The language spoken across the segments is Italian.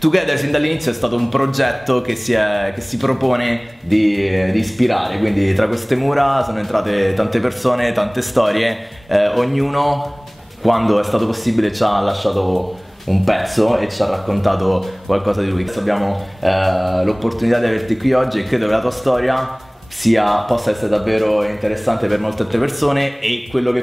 Together sin dall'inizio è stato un progetto che si, è, che si propone di, di, ispirare, quindi tra queste mura sono entrate tante persone, tante storie, eh, ognuno quando è stato possibile ci ha lasciato un pezzo e ci ha raccontato qualcosa di lui. Abbiamo eh, l'opportunità di averti qui oggi e credo che la tua storia sia, possa essere davvero interessante per molte altre persone e quello che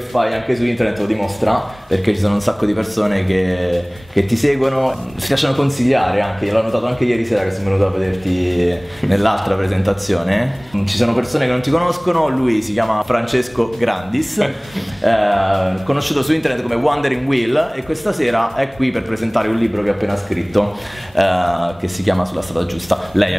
fai anche su internet lo dimostra perché ci sono un sacco di persone che, che ti seguono, si lasciano consigliare anche, l'ho notato anche ieri sera che sono venuto a vederti nell'altra presentazione, ci sono persone che non ti conoscono, lui si chiama Francesco Grandis, eh, conosciuto su internet come Wandering Wheel e questa sera è qui per presentare un libro che ha appena scritto eh, che si chiama Sulla strada giusta. Lei è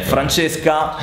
Francesca,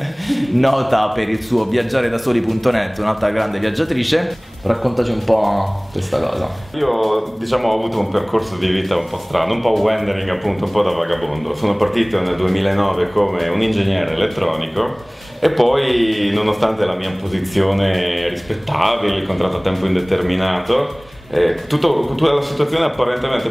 nota per il suo viaggiaredasoli.net, un'altra grande viaggiatrice. Raccontaci un po' questa cosa. Io diciamo ho avuto un percorso di vita un po' strano, un po' wandering appunto, un po' da vagabondo. Sono partito nel 2009 come un ingegnere elettronico e poi nonostante la mia posizione rispettabile, il contratto a tempo indeterminato, eh, tutto, tutta la situazione apparentemente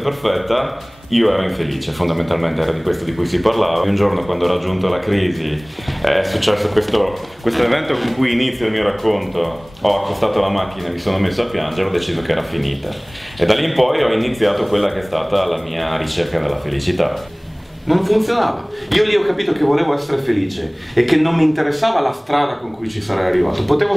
perfetta, io ero infelice, fondamentalmente era di questo di cui si parlava. Un giorno quando ho raggiunto la crisi è successo questo, questo evento con cui inizio il mio racconto, ho accostato la macchina e mi sono messo a piangere, ho deciso che era finita. E da lì in poi ho iniziato quella che è stata la mia ricerca della felicità. Non funzionava. Io lì ho capito che volevo essere felice e che non mi interessava la strada con cui ci sarei arrivato. Potevo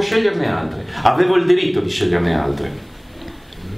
sceglierne altre, avevo il diritto di sceglierne altre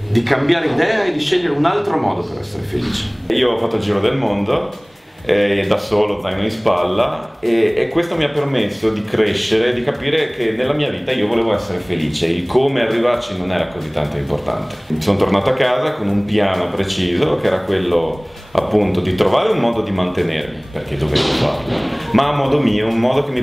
di cambiare idea e di scegliere un altro modo per essere felice. Io ho fatto il giro del mondo eh, da solo, zaino in spalla e, e, questo mi ha permesso di crescere, di capire che nella mia vita io volevo essere felice, il come arrivarci non era così tanto importante. Sono tornato a casa con un piano preciso che era quello appunto di trovare un modo di mantenermi, perché dovevo farlo, ma a modo mio, un modo che mi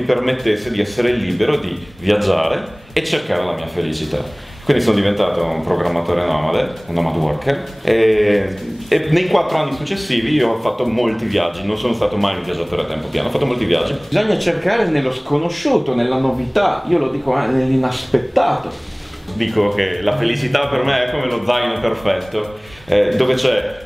permettesse di essere libero di viaggiare e cercare la mia felicità. Quindi sono diventato un programmatore nomade, un nomad worker e, e, nei quattro anni successivi io ho fatto molti viaggi, non sono stato mai un viaggiatore a tempo pieno, ho fatto molti viaggi. Bisogna cercare nello sconosciuto, nella novità, io lo dico eh, nell'inaspettato. Dico che la felicità per me è come lo zaino perfetto, eh, dove c'è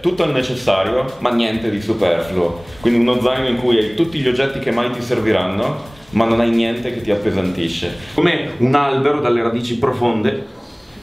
tutto il necessario ma niente di superfluo. Quindi uno zaino in cui hai tutti gli oggetti che mai ti serviranno ma non hai niente che ti appesantisce. Come un albero dalle radici profonde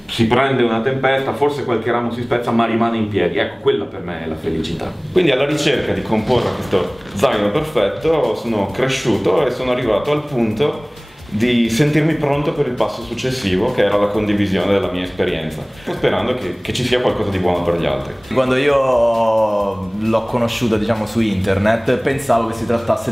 si prende una tempesta, forse qualche ramo si spezza, ma rimane in piedi. Ecco, quella per me è la felicità. Quindi alla ricerca di comporre questo zaino perfetto sono cresciuto e sono arrivato al punto di sentirmi pronto per il passo successivo che era la condivisione della mia esperienza sperando che, che, ci sia qualcosa di buono per gli altri. Quando io l'ho conosciuta diciamo su internet pensavo che si trattasse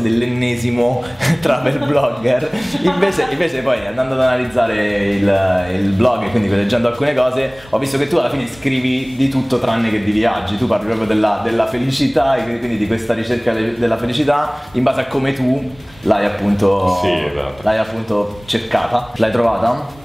dell'ennesimo travel blogger. Invece, invece, poi andando ad analizzare il, il blog e quindi leggendo alcune cose ho visto che tu alla fine scrivi di tutto tranne che di viaggi. Tu parli proprio della, della felicità e quindi di questa ricerca della felicità in base a come tu l'hai appunto, sì, esatto. l'hai appunto cercata, l'hai trovata?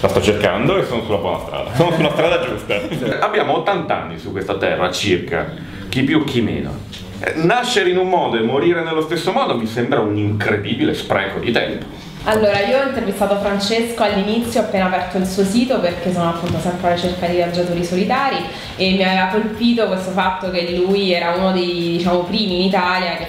La sto cercando e sono sulla buona strada, sono sulla strada giusta. Abbiamo 80 anni su questa terra circa, chi più chi meno. Eh, nascere in un modo e morire nello stesso modo mi sembra un incredibile spreco di tempo. Allora, io ho intervistato Francesco all'inizio, appena aperto il suo sito perché sono appunto sempre alla ricerca di viaggiatori solitari e mi aveva colpito questo fatto che lui era uno dei diciamo, primi in Italia che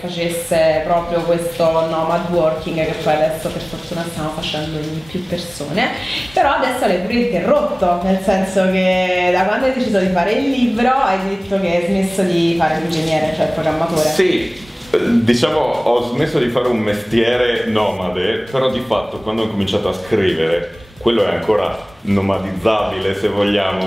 facesse proprio questo nomad working che poi adesso per fortuna stiamo facendo in più persone, però adesso l'hai pure interrotto, nel senso che da quando hai deciso di fare il libro hai detto che hai smesso di fare l'ingegnere, cioè il programmatore. Sì, Diciamo, ho smesso di fare un mestiere nomade, però di fatto quando ho cominciato a scrivere, quello è ancora nomadizzabile se vogliamo,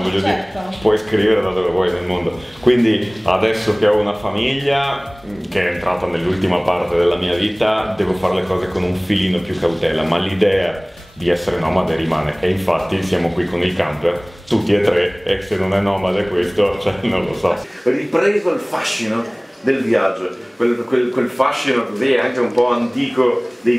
voglio certo. dire, puoi scrivere da dove vuoi nel mondo. Quindi adesso che ho una famiglia, che è entrata nell'ultima parte della mia vita, devo fare le cose con un filino più cautela, ma l'idea di essere nomade rimane e infatti siamo qui con il camper tutti e tre e se non è nomade questo, cioè non lo so. Ripreso il fascino del viaggio, quel, quel, quel, fascino così anche un po' antico dei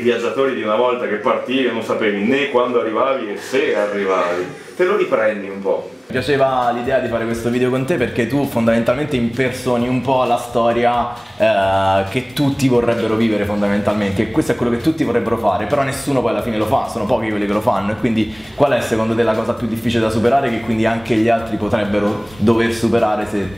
viaggiatori di una volta che partivi e non sapevi né quando arrivavi e se arrivavi. te lo riprendi un po'. Mi piaceva l'idea di fare questo video con te perché tu fondamentalmente impersoni un po' la storia eh, che tutti vorrebbero vivere fondamentalmente e questo è quello che tutti vorrebbero fare, però nessuno poi alla fine lo fa, sono pochi quelli che lo fanno e quindi qual è secondo te la cosa più difficile da superare che quindi anche gli altri potrebbero dover superare se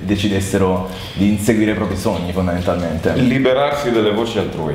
decidessero di inseguire i propri sogni fondamentalmente? Liberarsi delle voci altrui.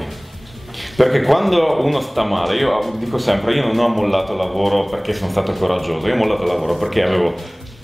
Perché quando uno sta male, io dico sempre, io non ho mollato lavoro perché sono stato coraggioso, io ho mollato lavoro perché avevo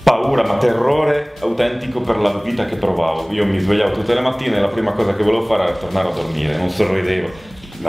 paura, ma terrore autentico per la vita che provavo. Io mi svegliavo tutte le mattine e la prima cosa che volevo fare era tornare a dormire, non sorridevo,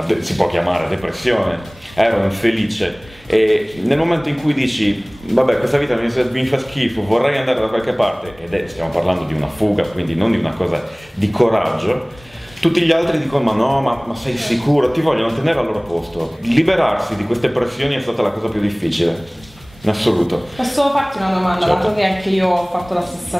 de- si può chiamare depressione, ero infelice. E nel momento in cui dici, vabbè, questa vita mi fa schifo, vorrei andare da qualche parte, ed è, stiamo parlando di una fuga, quindi non di una cosa di coraggio, tutti gli altri dicono ma no, ma, ma, sei sicuro, ti vogliono tenere al loro posto. Liberarsi di queste pressioni è stata la cosa più difficile. In assoluto. Posso farti una domanda, Certo. dato che anche io ho fatto la stessa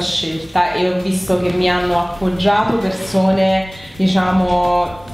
scelta e ho visto che mi hanno appoggiato persone, diciamo,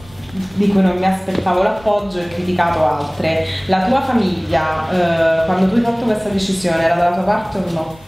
di cui non mi aspettavo l'appoggio e criticato altre. La tua famiglia, eh, quando tu hai fatto questa decisione, era dalla tua parte o no?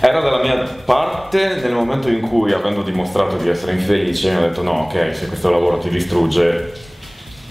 Era dalla mia parte nel momento in cui, avendo dimostrato di essere infelice, mi ho detto no, ok, se questo lavoro ti distrugge,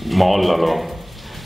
mollalo.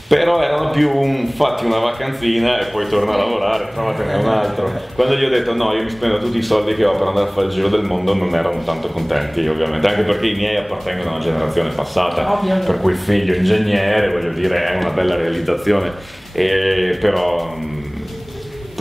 Però erano più un fatti una vacanzina e poi torna a lavorare, trovatene un altro. Quando gli ho detto no, io mi spendo tutti i soldi che ho per andare a fare il giro del mondo, non erano tanto contenti ovviamente, anche perché i miei appartengono a una generazione passata, Ovvio. per cui figlio ingegnere, voglio dire, è una bella realizzazione. E, però mh,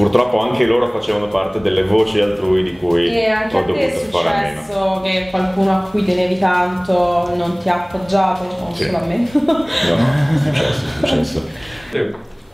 purtroppo anche loro facevano parte delle voci altrui di cui E anche ho è dovuto fare a meno. successo che qualcuno a cui tenevi tanto non ti ha appoggiato? O Sì. solo a me? No, è successo, è successo.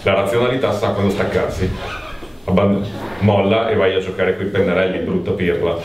La razionalità sa quando staccarsi. Abband- molla e vai a giocare con i pennarelli brutta pirla.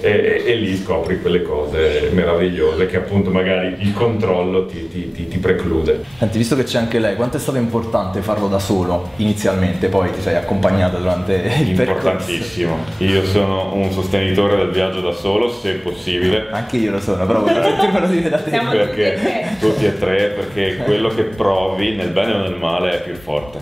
E, e- e lì scopri quelle cose meravigliose che appunto magari il controllo ti, ti- ti- ti preclude. Senti, visto che c'è anche lei, quanto è stato importante farlo da solo inizialmente, poi ti sei accompagnata durante il percorso? Importantissimo. Io sono un sostenitore del viaggio da solo, se possibile. Anche io lo sono, però voglio sentirmelo dire da te. Siamo Perché tutti e tre, perché quello che provi nel bene o nel male è più forte.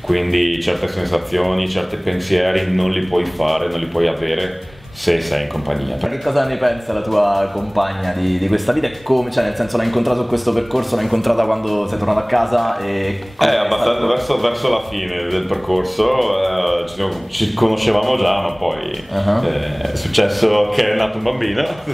Quindi certe sensazioni, certi pensieri non li puoi fare, non li puoi avere se sei in compagnia. Ma che cosa ne pensa la tua compagna di, di questa vita e come, cioè nel senso l'hai incontrato in questo percorso, l'hai incontrata quando sei tornato a casa e... Eh, abbastanza verso, verso la fine del percorso eh, ci, ci conoscevamo già, ma poi Uh-huh. eh, è successo che è nato un bambino,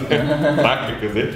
anche così.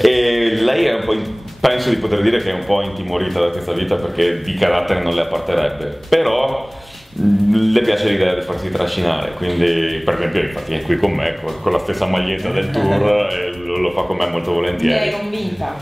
E lei è un po', in- penso di poter dire che è un po' intimorita da questa vita perché di carattere non le apparterebbe, però le piace l'idea di farsi trascinare, quindi per esempio infatti è qui con me con, la stessa maglietta del tour e lo, fa con me molto Mi volentieri. hai convinta,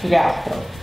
più che altro.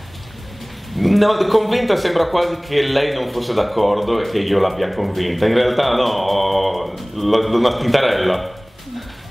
No, convinta sembra quasi che lei non fosse d'accordo e che io l'abbia convinta. In realtà no, una spintarella.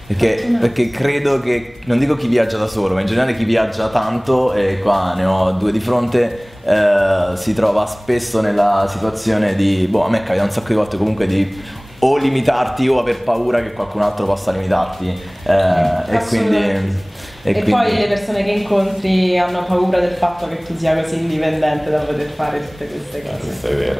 Perché, perché credo che, non dico chi viaggia da solo, ma in generale chi viaggia tanto, e qua ne ho due di fronte, eh, si trova spesso nella situazione di, boh, a me capita un sacco di volte comunque di o limitarti o aver paura che qualcun altro possa limitarti. eh, e quindi... E, E, quindi- poi le persone che incontri hanno paura del fatto che tu sia così indipendente da poter fare tutte queste cose. Questo è vero.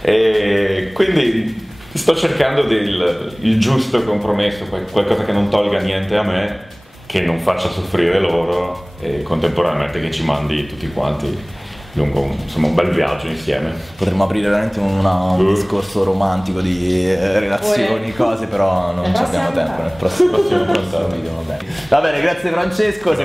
E quindi sto cercando del, il giusto compromesso, qual- qualcosa che non tolga niente a me, che non faccia soffrire loro e contemporaneamente che ci mandi tutti quanti lungo un, insomma, un bel viaggio insieme. Potremmo aprire veramente una- un Uh. discorso romantico di eh, relazioni, cose, però non La ci abbiamo tempo nel prossimo, prossimo puntata. video. Va bene. Va bene, grazie Francesco. Se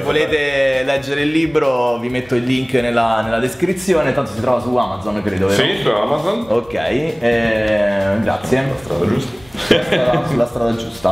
volete leggere il libro, vi metto il link nella, nella descrizione. Tanto si trova su Amazon, credo. vero? Sì, su Amazon. Ok, eh, grazie. Strada giusta. Sulla strada, sulla strada giusta.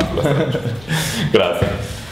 Grazie.